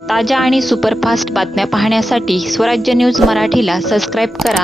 ताज्या आणि सुपरफास्ट बातम्या पाहण्यासाठी स्वराज्य न्यूज मराठीला सबस्क्राईब करा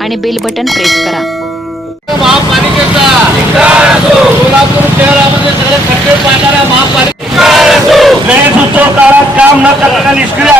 आणि बेल बटन प्रेस करा. महापालिकेचा सोलापूर शहरामध्ये सगळे खड्डे पाडणाऱ्या महापालिका गणेशोत्सव काळात काम न करणाऱ्या निष्क्रिय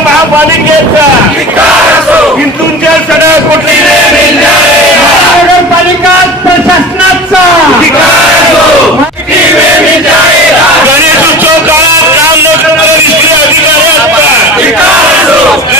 महापालिकेचा हिंदूंच्या सगळ्या कोटी नगरपालिका प्रशासनाचा गणेशोत्सव काळात काम न करणाऱ्या निष्क्रिय अधिकाऱ्यांचा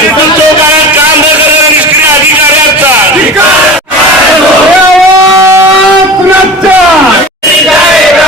गणेशोत्सव काळात काम न करणाऱ्या निष्क्रिय अधिकाऱ्यांचा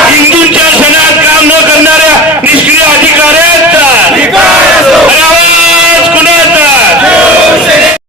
हिंदूंच्या सणात काम न करणाऱ्या निष्क्रिय अधिकाऱ्यांचा आणि आवाज कुणाचा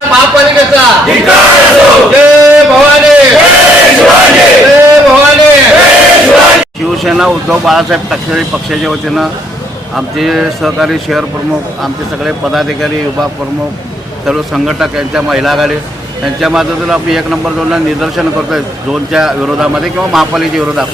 महापालिकेचा जय भवानी जय भवानी त्यांना उद्धव बाळासाहेब ठाकरे पक्षाच्या वतीनं आमचे सहकारी शहर प्रमुख आमचे सगळे पदाधिकारी विभाग प्रमुख सर्व संघटक यांच्या महिला आघाडी त्यांच्या माध्यमातून आम्ही एक नंबर दोनला निदर्शन करतोय. झोनच्या विरोधामध्ये किंवा महापालिकेच्या विरोधात.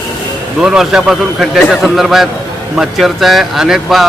दोन वर्षापासून खड्ड्याच्या संदर्भात मच्छरचा आहे. अनेक बा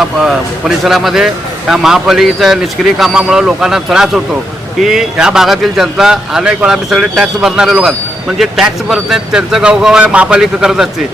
परिसरामध्ये त्या महापालिकेच्या निष्क्रिय कामामुळं लोकांना त्रास होतो की या भागातील जनता अनेक वेळा आम्ही सगळे टॅक्स भरणारे लोक म्हणजे टॅक्स भरत नाहीत. त्यांचं गावगाव आहे. महापालिका करत असते.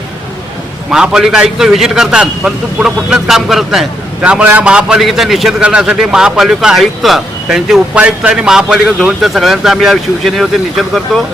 महापालिका आयुक्त व्हिजिट करतात परंतु पुढं कुठलंच काम करत नाही. त्यामुळे या महापालिकेचा निषेध करण्यासाठी महापालिका आयुक्त त्यांचे उपायुक्त आणि महापालिका झोनच्या सगळ्यांचा आम्ही या शिवसेनेवरती निषेध करतो.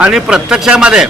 आणि प्रत्यक्षामध्ये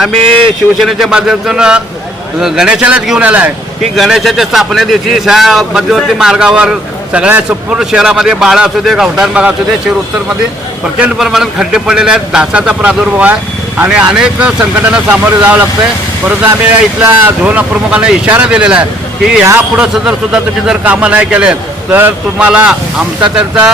आम्ही शिवसेनेच्या माध्यमातून गणेशालाच घेऊन आला आहे की गणेशाच्या स्थापने दिवशी ह्या मध्यवर्ती मार्गावर सगळ्या संपूर्ण शहरामध्ये बाळा असू दे गावठाण भाग असू दे शहर उत्तरमध्ये प्रचंड प्रमाणात खड्डे पडलेले आहेत. डासाचा प्रादुर्भाव आहे. आणि अनेक संकटांना सामोरे जावं लागतंय. परंतु आम्ही या इथल्या झोन प्रमुखांना इशारा दिलेला आहे की ह्या पुढं जर सुद्धा तुम्ही जर कामं नाही केले तर तुम्हाला आमचा त्यांचा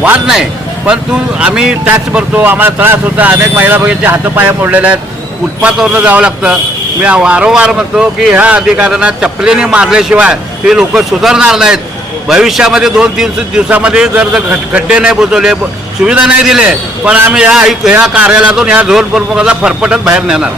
वाद नाही. परंतु आम्ही टॅक्स भरतो आम्हाला त्रास होता. अनेक महिला भगिनीचे हातपाया मोडलेले आहेत. फुटपाथवरनं जावं लागतं. मी वारंवार म्हणतो की ह्या अधिकाऱ्यांना चपलीने मारल्याशिवाय ते लोक सुधारणार नाहीत. भविष्यामध्ये दोन तीन दिवसामध्ये जर जर खड्डे नाही बुजवले सुविधा नाही दिले पण आम्ही या या ह्या कार्यालयातून ह्या झोन प्रमुखाचा फरफटत बाहेर नेणार.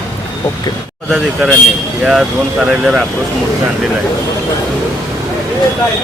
पदाधिकाऱ्यांनी या दोन कार्यालयावर आक्रोश मोर्चा आणलेला आहे.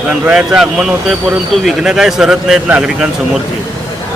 गणरायाचं आगमन होतंय परंतु विघ्न काय सरत नाहीत नागरिकांसमोरची.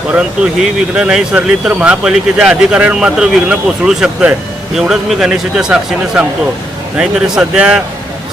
परंतु ही विघ्न नाही सरली तर महापालिकेच्या अधिकाऱ्यांना मात्र विघ्न पोचळू शकतंय. एवढंच मी गणेशाच्या साक्षीने सांगतो. नाहीतरी सध्या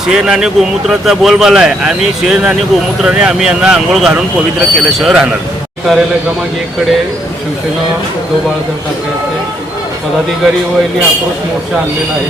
शेण आणि गोमूत्राचा बोलबाला आहे आणि शेण आणि गोमूत्राने आम्ही यांना आंघोळ घालून पवित्र केल्याशिवाय राहणार कार्यालय क्रमांक एककडे शिवसेना उद्धव बाळासाहेब ठाकरे यांचे पदाधिकारी व यांनी आक्रोश मोर्चा आणलेला आहे.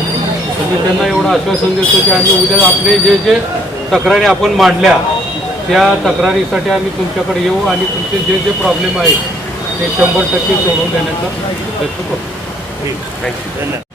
तर त्यांना एवढं आश्वासन देतो की आम्ही उद्या आपले जे जे तक्रारी आपण मांडल्या त्या तक्रारीसाठी आम्ही तुमच्याकडे येऊ आणि तुमचे जे जे प्रॉब्लेम आहेत ते शंभर टक्के सोडवून देण्याचा प्रयत्न करू.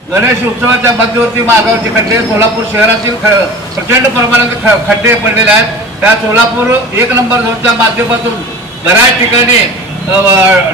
गणेश उत्सवाच्या मध्यवर्ती मार्गावरचे खड्डे सोलापूर शहरातील ख प्रचंड प्रमाणात ख खड्डे पडलेले आहेत. त्या सोलापूर एक नंबर झोनच्या माध्यमातून बऱ्याच ठिकाणी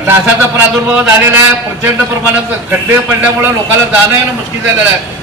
डासाचा प्रादुर्भाव झालेला आहे. प्रचंड प्रमाणात खड्डे पडल्यामुळं लोकांना जाणं येणं मुश्किल झालेलं आहे.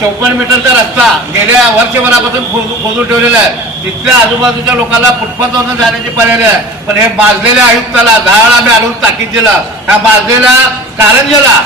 चौपन्न मीटरचा रस्ता गेल्या वर्षभरापासून खोद खोदून ठेवलेला आहे. तिथल्या आजूबाजूच्या लोकांना फुटपाथवरून जाण्याची पर्याय आहे पण हे माजलेल्या आयुक्ताला दहा आम्ही आणून ताकीद दिला. ह्या माजलेल्या कारंजेला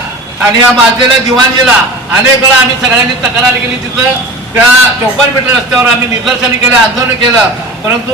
आणि या माजलेल्या दिवाणजीला अनेक वेळा आम्ही सगळ्यांनी तक्रार केली तिथं. त्या चौपन्न मीटर रस्त्यावर आम्ही निदर्शने केलं आंदोलन केलं. परंतु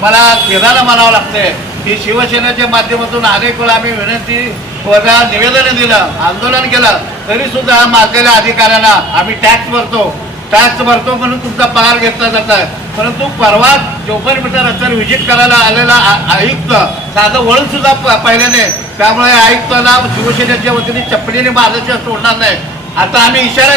मला केदारा म्हणावं लागतंय. की शिवसेनेच्या माध्यमातून अनेक वेळा आम्ही विनंती वजा निवेदन दिलं आंदोलन केलं. तरी सुद्धा माजलेल्या अधिकाऱ्यांना आम्ही टॅक्स भरतो. टॅक्स भरतो म्हणून तुमचा पगार घेतला जात आहे परंतु परवा चौपन्न मीटर रस्त्यावर व्हिजिट करायला आलेला आयुक्त साधं वळण सुद्धा प- पाहिल्याने त्यामुळे आयुक्ताला शिवसेनेच्या वतीने चपलीने मार्गदर्शन सोडणार नाही. आता आम्ही इशारा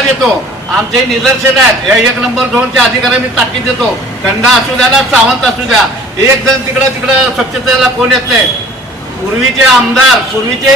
देतो. आमचे निदर्शन आहेत. या एक नंबर झोनच्या अधिकाऱ्यांनी ताकीद देतो. खंडा असू द्या ना सावंत असू द्या एक जण तिकडं तिकडं स्वच्छतेला कोण येत नाही. पूर्वीचे आमदार पूर्वीचे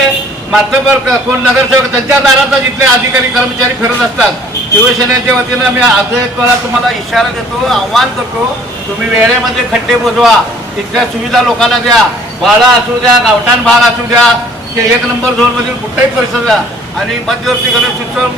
मातबर कोण नगरसेवक त्यांच्या दारात जिथले अधिकारी कर्मचारी फिरत असतात. शिवसेनेच्या वतीनं मी आज एक वेळा तुम्हाला इशारा देतो आव्हान करतो तुम्ही वेळेमध्ये खड्डे बुजवा तिथल्या सुविधा लोकांना द्या. बाळा असू द्या गावठाण भाग असू द्या की एक नंबर झोनमधील कुठल्याही परिसर द्या आणि मध्यवर्ती गणेश उत्सव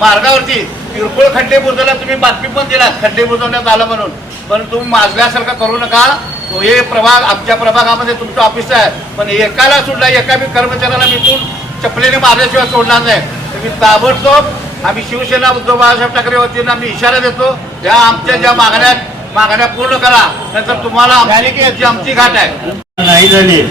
मार्गावरती किरकोळ खड्डे बुजवल्या तुम्ही बातमी पण दिलात खड्डे बुजवण्यात आलं म्हणून. पण तुम्ही माजल्यासारखं करू नका. तो हे प्रभाग आमच्या प्रभागामध्ये तुमचं ऑफिस आहे. पण एकाला सुद्धा एका बी कर्मचाऱ्याला मी इथून चपलीने मारल्याशिवाय सोडणार नाही. तुम्ही ताबडतोब आम्ही शिवसेना उद्धव बाळासाहेब ठाकरे वतीनं आम्ही इशारा देतो. या आमच्या ज्या मागण्या मागण्या पूर्ण करा. नंतर तुम्हाला याची आमची घाट आहे. नाही झाली.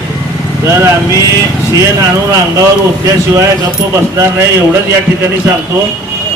तर आम्ही शेण आणून अंगावर ओतल्याशिवाय गप्प बसणार नाही एवढंच या ठिकाणी सांगतो.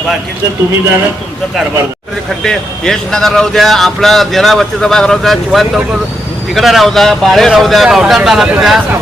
बाकीचं तुम्ही जाणं तुमचा कारभार खड्डे यश नगर राहू द्या आपला देरा वस्तीचा भाग राहू द्या शिवाय चौक तिकडे राहू द्या बाळे राहू द्या गावठाण असू द्या.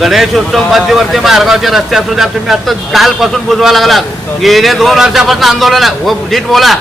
गणेश उत्सव मध्यवर्ती मार्गावचे रस्ते असू द्या तुम्ही आता कालपासून बुजवा लागला गेले दोन वर्षापासून आंदोलन हो नीट बोला.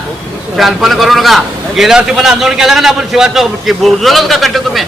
शानपण करू नका. गेल्या वर्षी पण आंदोलन केलं का ना आपण शिवाचं बुजवलंच का कट्टे तुम्ही?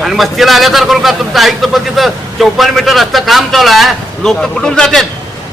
आणि मस्तीला आल्यासारखं करू का तुमचं आयुक्त पण तिथं चौपन्न मीटर रस्ता काम चालू आहे. लोक कुठून जातात?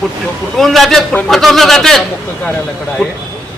कुठ- कुठून जातात? फुटपाथवरनं जातात?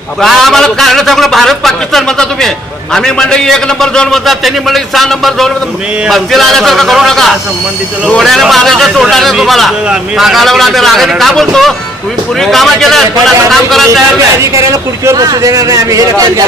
आम्हाला कारण सांगलं भारत पाकिस्तान म्हणता तुम्ही. आम्ही म्हणलं की एक नंबर झोन म्हणतात त्यांनी म्हणलं की सहा नंबर झोन भक्तीला आल्यासारखं करू नका. संबंधित सोडणार तुम्हाला. सांगायला लागलं का बोलतो? तुम्ही पूर्वी कामं केलं पण आता काम करायला तयार नाही अधिकाऱ्याला खुर्चीवर बसू देणार नाही आम्ही हे लक्षात घ्या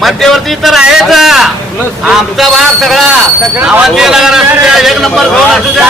मध्यवर्ती तर आहेच आमचा भाग सगळा. आवाजी एक नंबर झोन असू द्या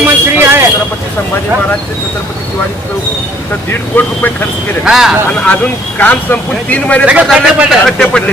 मंत्री आहे छत्रपती संभाजी महाराज छत्रपती शिवाजी चौक इथं दीड कोटी रुपये खर्च केले. हा. आणि अजून काम संपून तीन महिने खड्डे पडले. खड्डे पडले.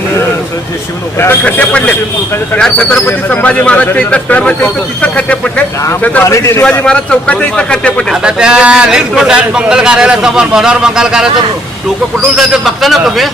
त्या छत्रपती संभाजी महाराजच्या इथं टर्नच्या इथं तिथं खड्डे पडले. छत्रपती शिवाजी महाराज चौकाच्या इथं खड्डे पडले. आता त्या मंगल कार्यालयासमोर मनोहर मंगल कार्यालयाचं लोक कुठून जातात बघता ना तुम्ही?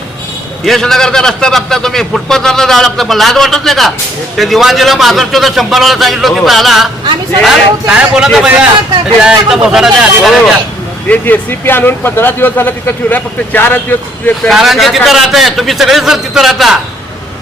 यशनगरचा रस्ता बघता तुम्ही. फुटपाथवरनं जावं लागतं. पण लाज वाटत नाही का? ते दिवाणजीला मागच्या शंभर वाला सांगितलं तिथं आला हा? काय बोलत भैया? ते जेसीपी आणून पंधरा दिवस झालं तिथं ठेवलंय फक्त चारच दिवस कारण की तिथं राहताय तुम्ही सगळे सर तिथं राहता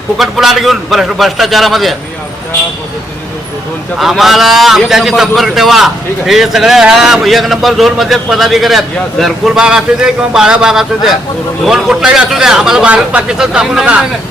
फुकट पुलाट घेऊन भ्रष्ट- भ्रष्टाचारामध्ये. आम्हाला आमच्याशी संपर्क ठेवा. हे सगळे ह्या एक नंबर झोन मध्येच पदाधिकारी आहेत. घरकुल भाग असू दे किंवा बाळा भाग असू द्या झोन कुठलाही असू द्या आम्हाला भारत पाकिस्तान सांगू नाही, नका. नाही, नाही.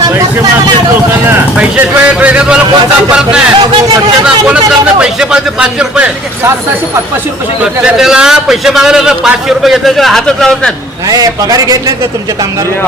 लोकांना. पैशाशिवाय ट्रेनेद्वारा कोण काम करत नाही? कोणच करत नाही पैसे पाहिजे पाचशे रुपये. सात सहाशे पाच पाचशे रुपये घेतले स्वच्छतेला पैसे मागायला पाचशे रुपये घेतल्याशिवाय हातच लावत नाहीत. नाही पगारी घेत नाहीत का तुमचे कामगार नाही,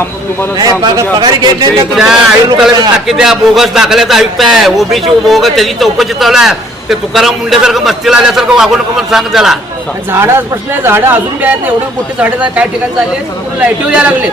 पगार- घेत नाहीत का त्या आयुक्ताला नक्की त्या बोगस दाखल्याचा आयुक्त आहे. ओबीसी बोगस त्याची चौकशी चालू आहे. ते तुकाराम मुंडेसारखं मस्तीला आल्यासारखं वागू नको म्हणून सांग त्याला. झाडं प्रश्न आहे. झाडं अजून बी आहेत ना एवढे मोठे झाडे काही ठिकाणी झाले पूर्ण लाईटी यायला लागले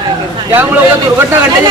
त्यामुळे उद्या दुर्घटना हे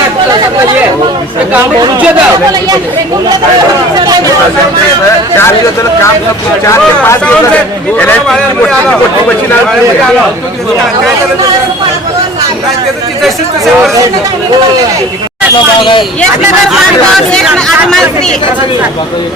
चार दिवस काम चार ते पाच दिवस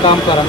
काम करा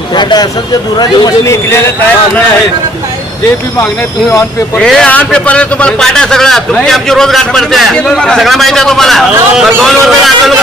काय जे बी मागण्या तुम्ही ऑन पेपर हे ऑन पेपर आहे तुम्हाला पाठ आहे सगळं तुमची आमची रोज गाठ पडते सगळं माहिती आहे तुम्हाला पण दोन वर्ष करतो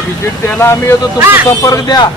विजिट द्यायला आम्ही येतो तुमचा संपर्क द्या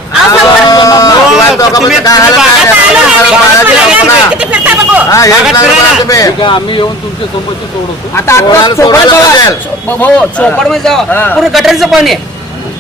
आता आम्ही, ना. तुम्ही. ठीक आहे आम्ही येऊन सोडवतो आता कोणाला आता चोपड सोडायला. पाहिजे? भाऊ चोपडमध्ये जावा पूर्ण गटारीचं पाणी आहे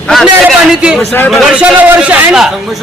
कुठलं आहे रे पाणी ते वर्षाला वर्ष आणि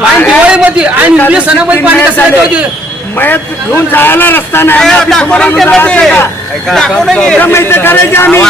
आणि दिवाळीमध्ये आणि सणामध्ये पाणी कसं आहे ते? मयत घेऊन जायला रस्ता नाही हे दाखवून तुम्हाला दिलं ते. जायचं का? दाखवून दिलं. एवढं माहिती करायची आम्ही.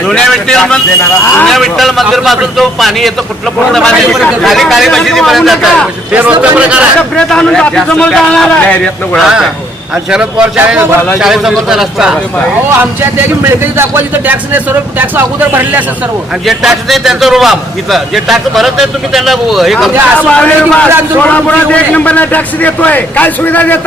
जुन्या विठ्ठल मं- जुन्या विठ्ठल मंदिरपासून तो पाणी येतं कुठलं कुठलं पाणी खाली काळी मशिदी पर्यंत जातं. ते रोजचा प्रकार आहे सभ्यता आणून बाकीसमोर जाणार आहे एरियातनं गोळा. होताय. आणि शरद पवार शाळे शाळेसमोरचा रस्ता. अहो आमच्या त्या मिळकती दाखवा तिथं टॅक्स नाही सर्व टॅक्स अगोदर भरलेले असतात सर्व. आणि जे टॅक्स नाही त्यांचा रुबाब इथं. जे टॅक्स भरत नाही तुम्ही त्यांना हे आमच्या करता असं म्हणलं की मला आंदोलन सोलापुरात करून एक नंबरला टॅक्स देतोय. काय सुविधा देत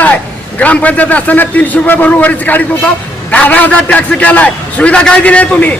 आहे ग्रामपंचायत असताना तीनशे रुपये भरून वरीच काढीत होता. दहा दहा हजार टॅक्स केलाय. सुविधा काय दिली तुम्ही?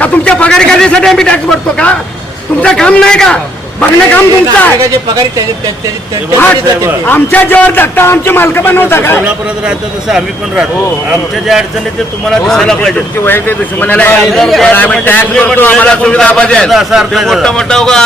का तुमच्या पगारी करण्यासाठी आम्ही टॅक्स भरतो का? तुमचं काम नाही का? बघणं काम तुमचं आहे. पगारी हा. आमच्या जेव्हा धक्का आमचे मालक बनवता का? सोलापुरात राहतो तसं आम्ही पण राहतो. आमच्या ज्या अडचणी ते तुम्हाला दिसायला पाहिजे. तुमची वैयक्तिक दुश्मनाला हा, आहे. हजार रुपये पण आम्ही टॅक्स तुम्ही भरतो, आम्हाला पण सुविधा पाहिजे. असा अर्थ ते आहे मोठं मोठं उगा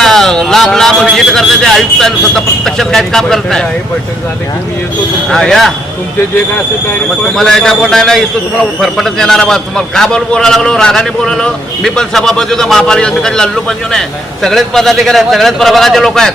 लांब लांब व्हिजिट करते ते आयुक्त आणि स्वतः प्रत्यक्षात काहीच काम करत नाही. आहे, बैठक झाली की मी येतो हा, तुमच्या या. तुमचे जे काय असेल मग तुम्हाला याच्या बोलायला इथं तुम्हाला फरफटच येणार बा. तुम्हाला का बोल बोलायला लागलो? रागाने बोलालो मी पण सभापती होतो महापालिका कधी लल्लू पण नाही सगळेच पदाधिकारी आहेत सगळेच प्रभागाचे लोक आहेत.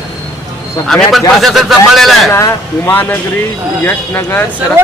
आम्ही पण प्रशासन सांभाळलेलं आहे. उमानगरी यशनगर शरद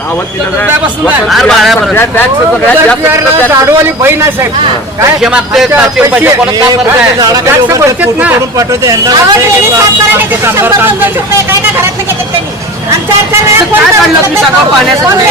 अवंतीनगर बहीण आहे साहेब. काय? पैसे मागते पैसे पैसे कोणाला काम करताय? टॅक्स भरतेत ना. आवाज रेल्वे साफ करायला त्याचे शंभर दोनशे रुपये काय काय घरात नाही घेतात त्यांनी. आणि चार चार वेळा काय काढलं तुम्ही सांगा पाण्यासाठी?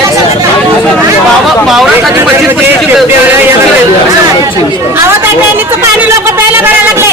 पाणी लोक प्यायला भरायला लागले.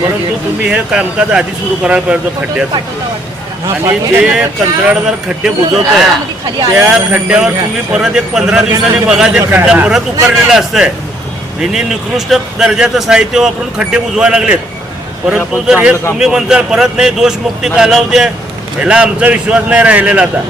परंतु तुम्ही हे कामकाज आधी सुरू करायला पाहिजे खड्ड्याचं. आणि जे कंत्राटदार खड्डे बुजवत आहे त्या खड्ड्यावर तुम्ही परत एक पंधरा दिवसांनी बघा ते खड्डा परत उकरलेला असतंय. यांनी निकृष्ट दर्जाचं साहित्य वापरून खड्डे बुजवायला लागलेत. परंतु जर हे तुम्ही म्हणताल परत नाही दोषमुक्ती कालावधी आहे ह्याला आमचा विश्वास नाही राहिलेला आता.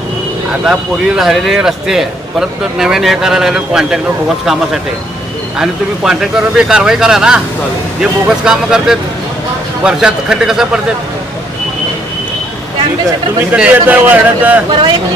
आता पूर्वी राहिलेले रस्ते परत नव्याने हे करायला लागले कॉन्ट्रॅक्टर बोगस कामासाठी. आणि तुम्ही कॉन्ट्रॅक्टरवर बी कारवाई करा ना. जे बोगस काम करतात वर्षात खड्डे कसं पडतात?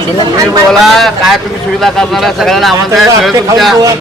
तुम्ही बोला काय तुम्ही सुविधा करणार आहे? सगळ्यांना तुमच्या